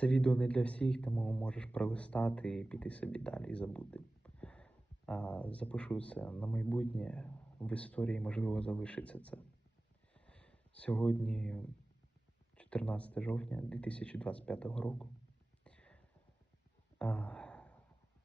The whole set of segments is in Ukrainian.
Це відео не для всіх, тому можеш пролистати і піти собі далі і забути. А, запишу це на майбутнє. В історії, можливо, залишиться це. Сьогодні 14 жовтня 2025 року. А,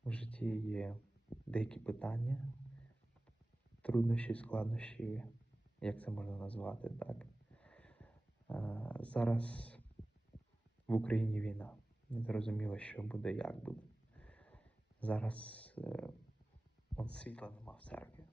в житті є деякі питання, труднощі, складнощі, як це можна назвати, так. А, зараз в Україні війна. Не зрозуміло, що буде, як буде. Зараз е, світла нема в церкві.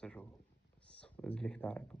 Сижу з, з ліхтариком.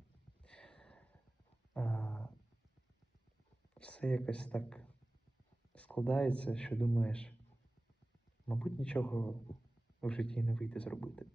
А, все якось так складається, що думаєш, мабуть, нічого в житті не вийде зробити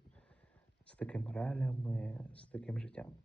з такими реаліями, з таким життям.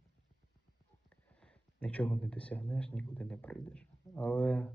Нічого не досягнеш, нікуди не прийдеш. Але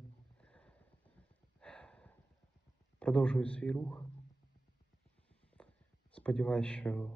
продовжую свій рух. Сподіваюсь, що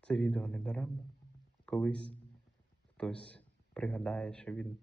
це відео не даремно. Колись хтось пригадає, що він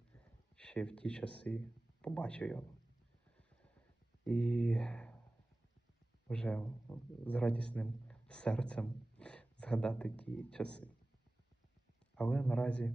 ще в ті часи побачив його. І вже з радісним серцем згадати ті часи. Але наразі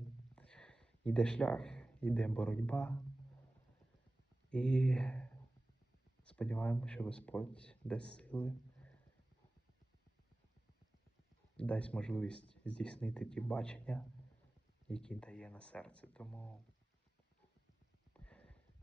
йде шлях, йде боротьба. І сподіваємося, що Господь дасть сили, дасть можливість здійснити ті бачення, які дає на серце. Тому,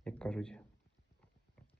як кажуть,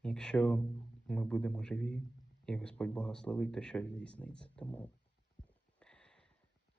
якщо ми будемо живі і Господь благословить, то щось здійсниться. Тому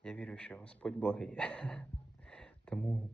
я вірю, що Господь благий. Тому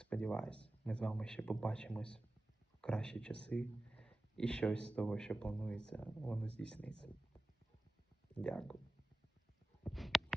сподіваюсь, ми з вами ще побачимось в кращі часи, і щось з того, що планується, воно здійсниться. Дякую.